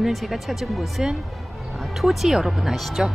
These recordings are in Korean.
오늘 제가 찾은 곳은 아, 토지 여러분 아시죠?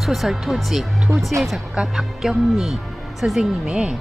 소설 토지. 토지의 작가 박경리 선생님의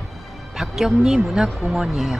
박경리 문학공원이에요.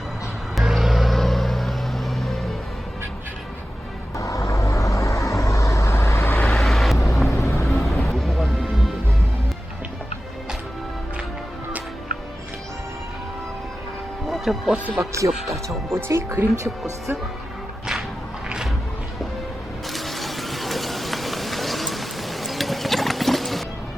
어, 저 버스 막 귀엽다. 저거 뭐지? 그림체 버스?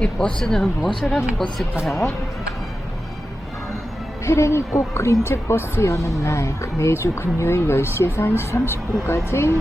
이 버스는 무엇을 하는 버스일까요? 페랭이 꼭 그림책 버스 여는 날, 그 매주 금요일 10시에서 1시 30분까지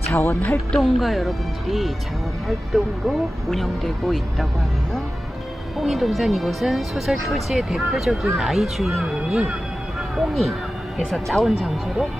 자원 활동가 여러분들이 자원 활동으로 운영되고 있다고 하네요. 홍이동산 이곳은 소설 토지의 대표적인 아이 주인공인 홍이에서 짜온 장소로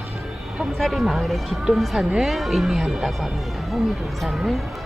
평사리 마을의 뒷동산을 의미한다고 합니다. 홍이동산을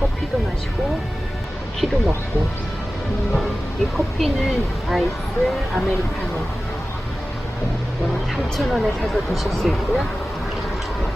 커피도 마시고 키도 먹고. 음, 이 커피는 아이스 아메리카노. 이거는 3,000원에 사서 드실 수 있고요.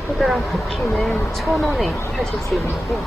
포도랑 쿠키는 1,000원에 사실 수 있는데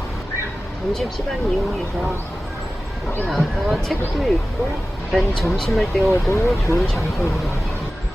점심시간 이용해서 이렇게 나와서 책도 읽고 간단히 점심을 때워도 좋을 장소입니다.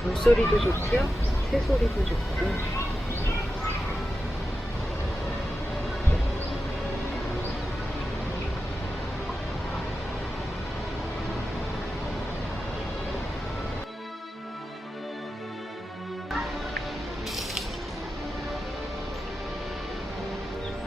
물소리도 좋고요. 새소리도 좋고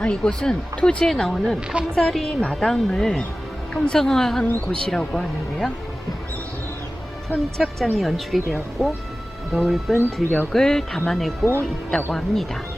아, 이곳은 토지에 나오는 평사리 마당을 형성한 곳이라고 하는데요. 선착장이 연출이 되었고 넓은 들녘을 담아내고 있다고 합니다.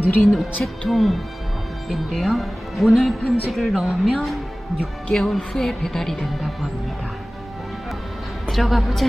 느린 우체통인데요. 오늘 편지를 넣으면 6개월 후에 배달이 된다고 합니다. 들어가 보자.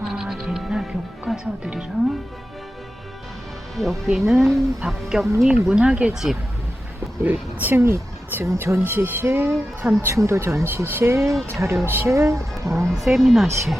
아, 여기는 박경리 문학의 집 1층, 2층 전시실, 3층도 전시실, 자료실, 어, 세미나실.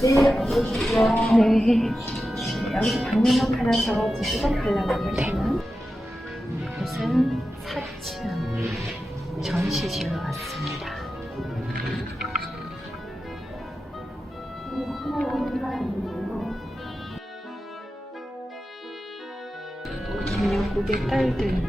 네. 여기 방문록 하나 관람하면 되는 이곳 전시실로 왔습니다. 김영국의 딸들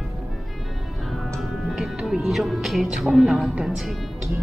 이게 또 이렇게 처음 나왔던 책이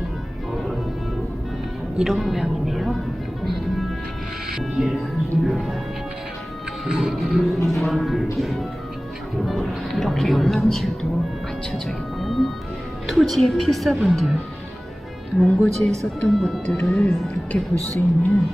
이런 모양이네요. 음. 이렇게 열람실도 갖춰져 있고요. 토지의 필사본들, 원고지에 썼던 것들을 이렇게 볼 수 있는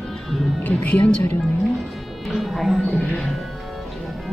이렇게 귀한 자료네요.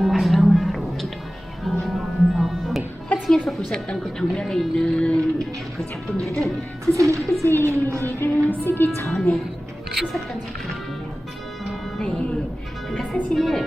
관람을 하러 오기도 해요. 4층에서 보셨던 그 벽면에 있는 그 작품들은 선생님 표지를 쓰기 전에 쓰셨던 작품이에요. 네. 그러니까 사실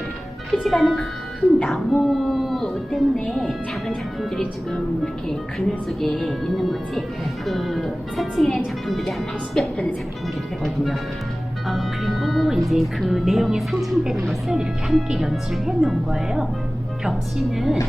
표지라는 큰 나무 때문에 작은 작품들이 지금 이렇게 그늘 속에 있는 거지. 그 4층에 작품들이 한 80여 편의 작품들이 되거든요. 어, 그리고 이제 그 내용에 상징되는 것을 이렇게 함께 연출을 해 놓은 거예요. 벽시는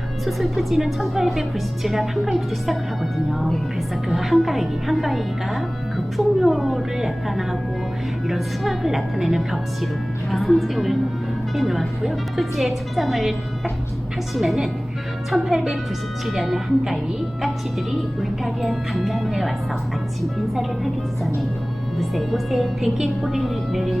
수술 토지는 1897년 한가위부터 시작을 하거든요. 네. 그래서 그 한가위, 한가위가 그 풍요를 나타나고 이런 수학을 나타내는 벽시로 아. 상징을 해 놓았고요. 토지의 첩장을 딱 하시면은 1897년에 한가위 까치들이 울타리한 감나무에 와서 아침 인사를 하기 전에 무쇠 곳에 대게 꼬리를 내린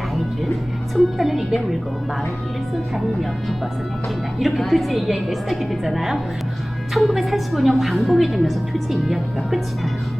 아이들은 송편을 입에 물고 마을 길을 쑥 다니며 기뻐서 날뛴다. 이렇게 아. 토지의 이야기가 시작이 되잖아요. 1945년 광복이 되면서 토지 이야기가 끝이 나요.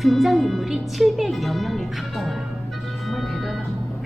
등장인물이 700여 명에 가까워요.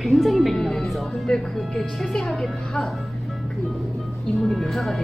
굉장히 많이 나오죠. 근데 그게 세세하게 다그 인물이 묘사가.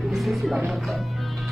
그게 슬슬 넘어갔죠.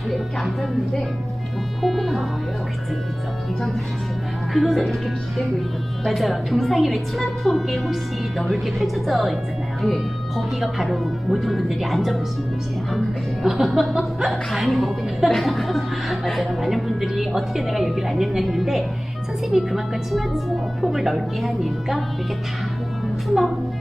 근데 이렇게 앉았는데 막 폭은 나와요. 그쵸, 그쵸. 굉장히 잘하시니까. 그거는 이렇게 기대고 있었죠. 맞아요. 동상이 왜 치마폭에 혹시 넓게 펼쳐져 있잖아요. 네. 거기가 바로 모든 분들이 앉아보시는 곳이에요. 아, 그래요? 감이 먹으니까. 맞아요. 많은 분들이 어떻게 내가 여기를 앉았냐 했는데 선생님이 그만큼 치마폭을 넓게 한 이유가 이렇게 다 품어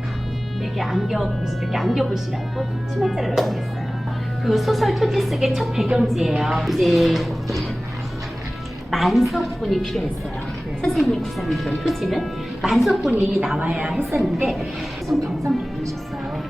이렇게 안겨 이렇게 안겨 보시라고 치마자를 넓게 했어요. 그 소설 토지 속의 첫 배경지예요. 이제 만석분이 필요했어요. 네. 선생님이 구상했던 토지는 만석분이 나와야 했었는데 좀 경상도 분이셨어요.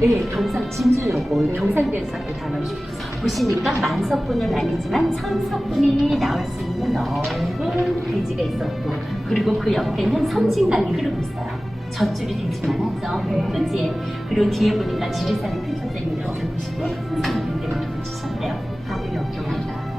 네, 경상 진주여고 경상도에서 또 다뤄주고 보시니까 만석분은 아니지만 천석분이 나올 수 있는 넓은 대지가 있었고 그리고 그 옆에는 섬진강이 흐르고 있어요. 젖줄이 되지만 하죠. 네. 그지? 그리고 뒤에 보니까 지리산이 펼쳐져 있는 것을 보시고 선생님이 그대로 붙이셨대요. 바로 여기입니다.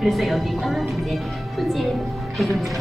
그래서 여기가 이제 토지의 배경지가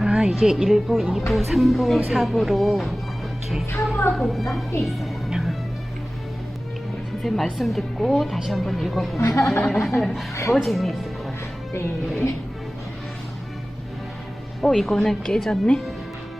아, 이게 1부, 2부, 3부, 4부로 이렇게. 사후하고가 함께 있어요. 선생님 말씀 듣고 다시 한번 읽어보면 더 재미있을 것 같아요. 네. 어, 이거는 깨졌네?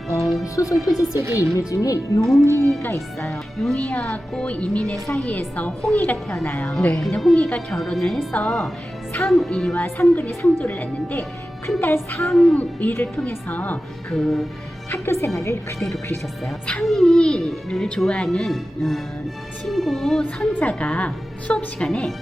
어, 소설 토지 속에 인물 중에 용이가 있어요. 용이하고 이민의 사이에서 홍이가 태어나요. 네. 근데 홍이가 결혼을 해서 상위와 상근이 상조를 낳는데 큰딸 상위를 통해서 그 학교 생활을 그대로 그리셨어요. 상위를 좋아하는 어, 친구 선자가 수업 시간에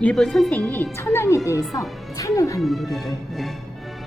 일본 선생이 천황에 대해서 찬양하는 노래를 네.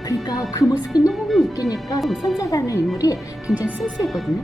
그러니까 그 모습이 너무 웃기니까 선자라는 인물이 굉장히 순수했거든요.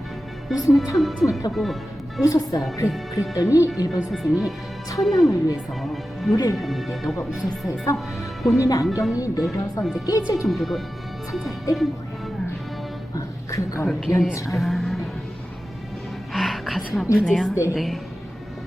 웃음을 참지 못하고 웃었어요. 그래, 그랬더니 일본 선생이 천양을 위해서 노래를 하는데 너가 웃었어 해서 본인의 안경이 내려서 이제 깨질 정도로 선자를 때린 거예요. 어, 그걸 그게, 연출을. 아, 아, 가슴 아프네요. 때. 네.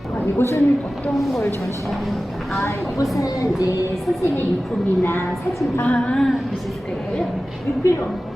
아, 이곳은 어떤 걸 전시하는 건가요? 아, 이곳은 이제 선생님의 유품이나 사진 아, 보실 수가 있고요. 육비로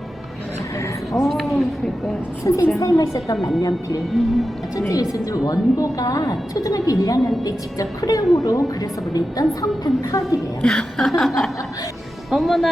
어, 그거. 선생님 사용하셨던 만년필 음, 천재 네. 원고가 초등학교 1학년 때 직접 크레용으로 그려서 보냈던 성탄 카드래요. 어머나.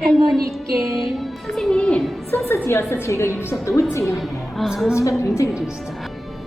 할머니께 선생님 손수 지어서 제가 입으셨던 옷 중에 하나예요. 아. 손수가 굉장히 좋으시죠.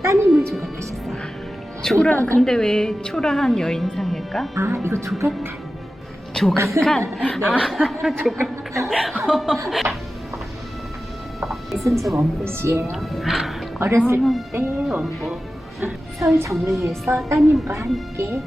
따님을 조각하셨어요. 초라, 근데 왜 초라한 여인상일까? 아 이거 조각한. 조각한? 네. 아, 조각한. 손수 원고시예요. 어렸을 때 원고. 서울 정릉에서 따님과 함께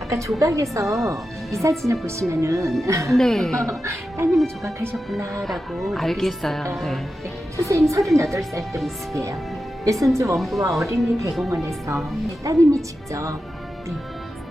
아까 조각에서 이 사진을 보시면은 네. 따님을 조각하셨구나라고 알겠어요. 네. 네. 선생님 38살 때 모습이에요. 내손주 원부와 어린이 대공원에서 따님이 직접 네,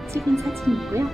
찍은 사진이고요.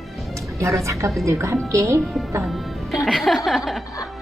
여러 작가분들과 함께 했던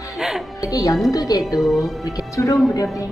여기 연극에도 이렇게 졸업 무렵에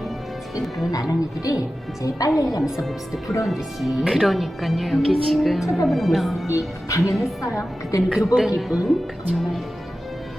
그런 아랑이들이 이제 빨래를 하면서 모습도 부러운 듯이 그러니까요, 여기 음, 지금. 쳐다보는 어. 모습이 당연했어요. 그때는 교복 그때는, 입은 정말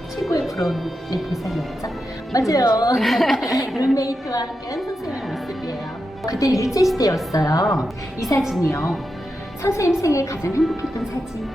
최고의 부러운 네, 대상이었죠. 맞아요. 룸메이트와 함께한 선생님의 모습이에요. 그때 일제시대였어요. 이 사진이요. 선생님 생애 가장 행복했던 사진.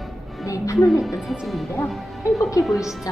네, 판원했던 사진인데요. 행복해 보이시죠?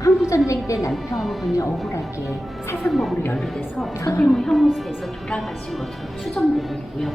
한국전쟁 때 남편분이 억울하게 사상범으로 연루돼서 서대문 형무소에서 돌아가신 것으로 추정되고 있고요.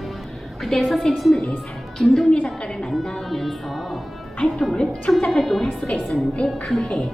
그때 선생님 24살. 김동희 작가를 만나면서 활동을, 창작 활동을 할 수가 있었는데 그해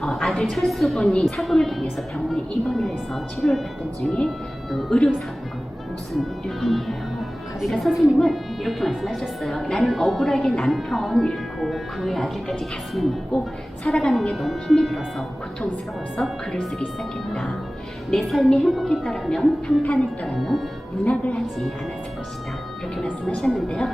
어, 아들 철수군이 사고를 당해서 병원에 입원을 해서 치료를 받던 중에 또 의료사고로 목숨을 잃은 거예요. 그러니까 선생님은 이렇게 말씀하셨어요. 나는 억울하게 남편 잃고 그외 아들까지 가슴에 묻고 살아가는 게 너무 힘이 들어서 고통스러워서 글을 쓰기 시작했다. 내 삶이 행복했더라면 평탄했더라면 문학을 하지 않았을 것이다. 이렇게 말씀하셨는데요.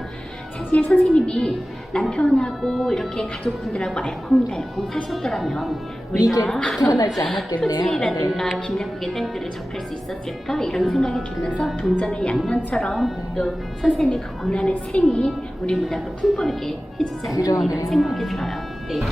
사실 선생님이 남편하고 이렇게 가족분들하고 알콩달콩 사셨더라면 우리가 태어나지 않았겠네요. 후세라든가 김약국의 딸들을 접할 수 있었을까 이런 생각이 들면서 동전의 양면처럼 또 선생님의 그 고난의 생이 우리 문학을 풍부하게 해주지 그러네요. 이런 생각이 들어요. 네.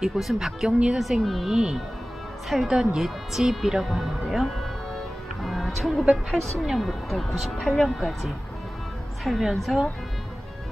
이곳은 박경리 선생님이 살던 옛집이라고 하는데요. 아, 1980년부터 98년까지 살면서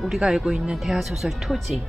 우리가 알고 있는 대하소설 토지의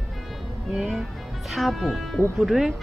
4부, 5부를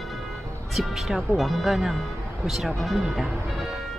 집필하고 완간한 곳이라고 합니다.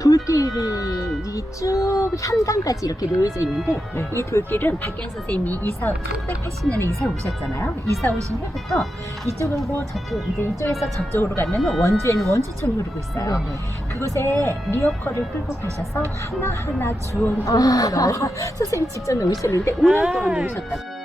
돌길이 쭉 현관까지 이렇게 놓여져 있는데 네. 이 돌길은 박경 선생님이 이사 1980년에 이사 오셨잖아요. 이사 오신 후부터 이쪽으로 저쪽 이제 이쪽에서 저쪽으로 가면 원주에는 원주천이 흐르고 있어요. 그곳에 리어커를 끌고 가셔서 하나하나 주운 돈으로 선생님 직접 놓으셨는데 5년 동안 아. 놓으셨다고.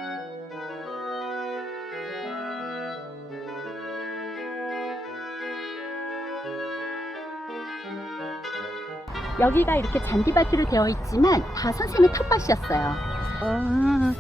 여기가 이렇게 잔디밭으로 되어 있지만 다 선생님의 텃밭이었어요. 아,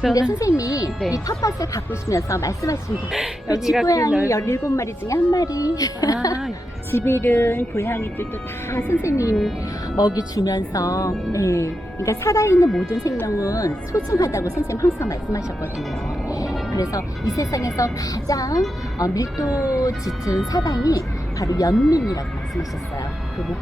근데 저는 선생님이 네. 이 텃밭을 가꾸시면서 말씀하신 그 여기가 집고양이 그 넓- 17마리 중에 한 마리 아, 집 잃은 고양이들도 다 선생님 먹이 주면서 네. 그러니까 살아있는 모든 생명은 소중하다고 선생님 항상 말씀하셨거든요. 그래서 이 세상에서 가장 어, 밀도 짙은 사랑이 바로 연민이라고 말씀하셨어요. 그 못,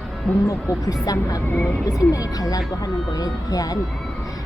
못 먹고 불쌍하고 또 생명이 갈라고 하는 거에 대한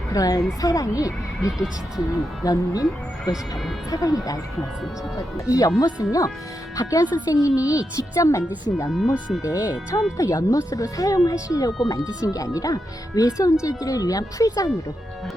그런 사랑이 밀도 짙은 연민 그것이 바로 사랑이다 이렇게 말씀하셨거든요. 이 연못은요 박계환 선생님이 직접 만드신 연못인데 처음부터 연못으로 사용하시려고 만드신 게 아니라 외손주들을 위한 풀장으로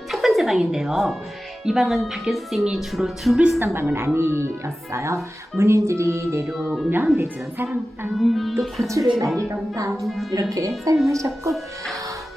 첫 번째 방인데요. 이 방은 박계환 선생님이 주로 주무시던 방은 아니었어요. 문인들이 내려오면 내주던 사랑방 또 고추를 말리던 방 이렇게 사용하셨고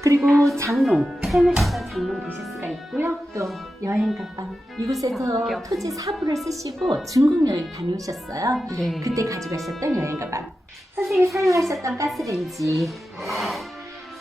그리고 장롱 사용하셨던 장롱 보실 수가 있고요. 또 여행 가방 이곳에서 아, 토지 사부를 쓰시고 중국 여행 다녀오셨어요. 네. 그때 가져가셨던 여행 가방. 선생님이 사용하셨던 가스레인지.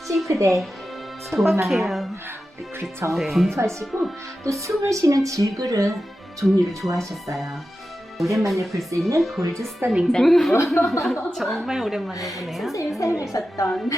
싱크대. 도마 소박해요. 그렇죠. 네. 검소하시고 또 숨을 쉬는 질그릇 종류를 좋아하셨어요. 오랜만에 볼 수 있는 골드스타 냉장고. 정말 오랜만에 보네요. 선생님이 사용하셨던.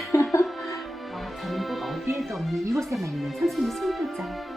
어, 전국 어디에도 없는 이곳에만 있는 선생님 손도장.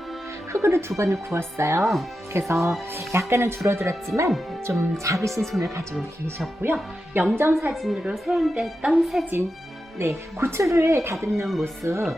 흙으로 두 번을 구웠어요. 그래서 약간은 줄어들었지만 좀 작으신 손을 가지고 계셨고요. 영정 사진으로 사용됐던 사진. 네 고추를 다듬는 모습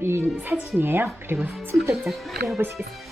이 사진이에요. 그리고 손도장 배워보시겠어요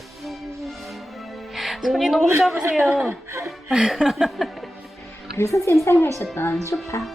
손이 너무 작으세요. 그리고 선생님 사용하셨던 소파.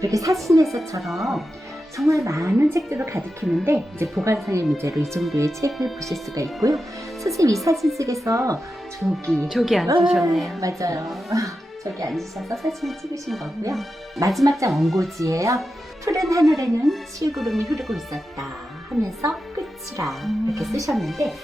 이렇게 사진에서처럼 정말 많은 책들을 가득했는데 이제 보관상의 문제로 이 정도의 책을 보실 수가 있고요. 선생님 이 사진 속에서 저기. 저기 앉으셨네요. 아, 맞아요 저기 앉으셔서 사진을 찍으신 거고요 마지막 장 원고지예요 푸른 하늘에는 실구름이 흐르고 있었다 하면서 끝이라 이렇게 쓰셨는데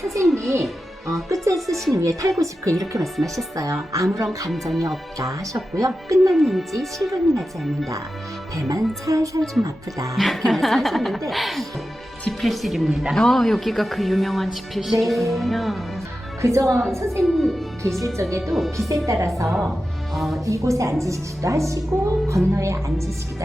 선생님이 어, 끝에 쓰신 후에 탈구직후 이렇게 말씀하셨어요. 아무런 감정이 없다 하셨고요. 끝났는지 실감이 나지 않는다. 배만 살살 좀 아프다 이렇게 말씀하셨는데 지필실입니다. 아, 여기가 그 유명한 지필실이군요. 그전 선생님 계실 적에도 빛에 따라서 어, 이곳에 앉으시기도 하시고 건너에 앉으시기도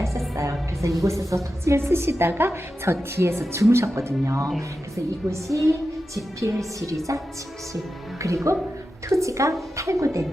하셨어요. 그래서 이곳에서 토지를 쓰시다가 저 뒤에서 주무셨거든요. 네. 그래서 이곳이 지필실이자 침실 그리고 토지가 탈구된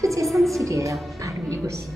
토지 상실이에요. 바로 이곳이.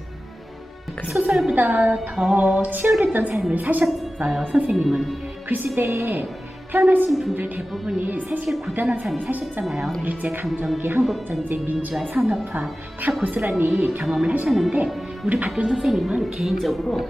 소설보다 더 치열했던 삶을 사셨어요. 선생님은 그 시대에 태어나신 분들 대부분이 사실 고단한 삶을 사셨잖아요. 네. 일제 강점기, 한국 전쟁, 민주화, 산업화 다 고스란히 경험을 하셨는데 우리 박균 선생님은 개인적으로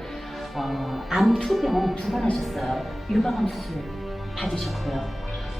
어, 암 투병 두 번 하셨어요. 유방암 수술 받으셨고요.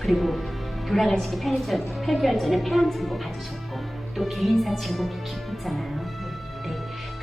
그리고 돌아가시기 8개월, 8개월 전에 폐암 선고 받으셨고 또 개인사 제목이 기쁘잖아요.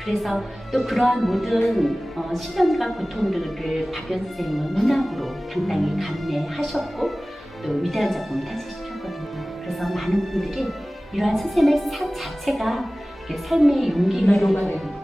네. 그래서 또 그러한 모든 어, 시련과 고통들을 박연 선생님은 문학으로 당당히 감내하셨고 또 위대한 작품을 탄생시켰거든요. 그래서 많은 분들이 이러한 선생님의 삶 자체가 삶의 용기가 되고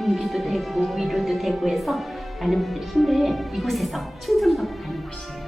용기도 되고 위로도 되고 해서 많은 분들이 힘을 이곳에서 충전받고 가는 곳이에요.